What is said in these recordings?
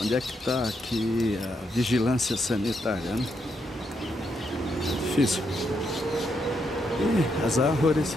Onde é que está aqui a vigilância sanitária? Né? Difícil. E as árvores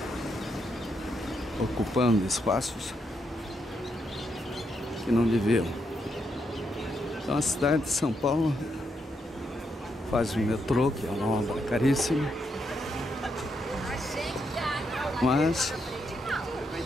ocupando espaços que não deviam. Então a cidade de São Paulo faz o metrô, que é uma obra caríssima, mas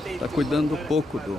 está cuidando pouco do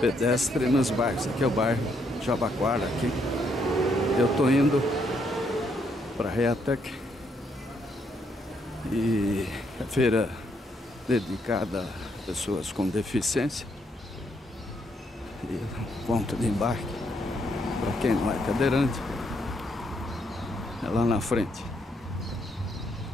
pedestre nos bairros. Aqui é o bairro Jabaquara aqui. Eu estou indo para Reatec e a feira dedicada a pessoas com deficiência e ponto de embarque para quem não é cadeirante é lá na frente.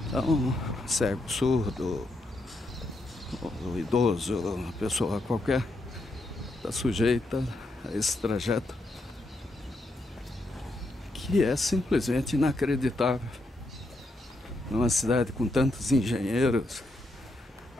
Então, cego, surdo, o idoso, pessoa qualquer, está sujeita a esse trajeto que é simplesmente inacreditável. Numa cidade com tantos engenheiros,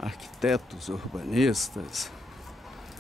arquitetos, urbanistas,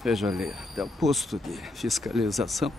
veja ali, até o posto de fiscalização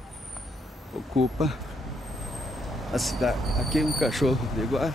ocupa a cidade. Aqui um cachorro de guarda,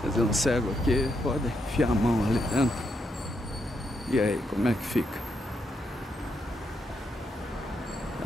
quer dizer, um cego aqui pode enfiar a mão ali dentro. E aí, como é que fica?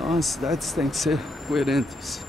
Então as cidades têm que ser coerentes.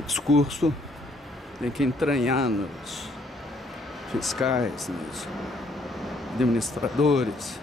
O discurso tem que entranhar nos fiscais, nos administradores.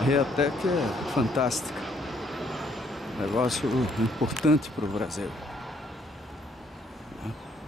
A Reatec é fantástica. Negócio importante para o Brasil.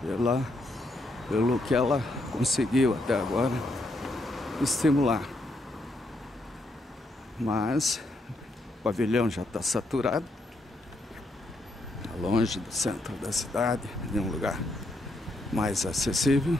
Pela, pelo que ela conseguiu até agora estimular. Mas o pavilhão já está saturado, tá longe do centro da cidade, em um lugar mais acessível.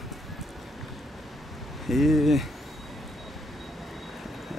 E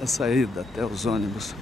a saída até os ônibus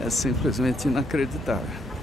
é simplesmente inacreditável.